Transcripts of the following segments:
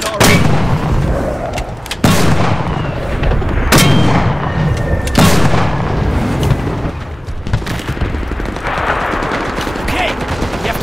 died already!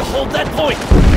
hold that point!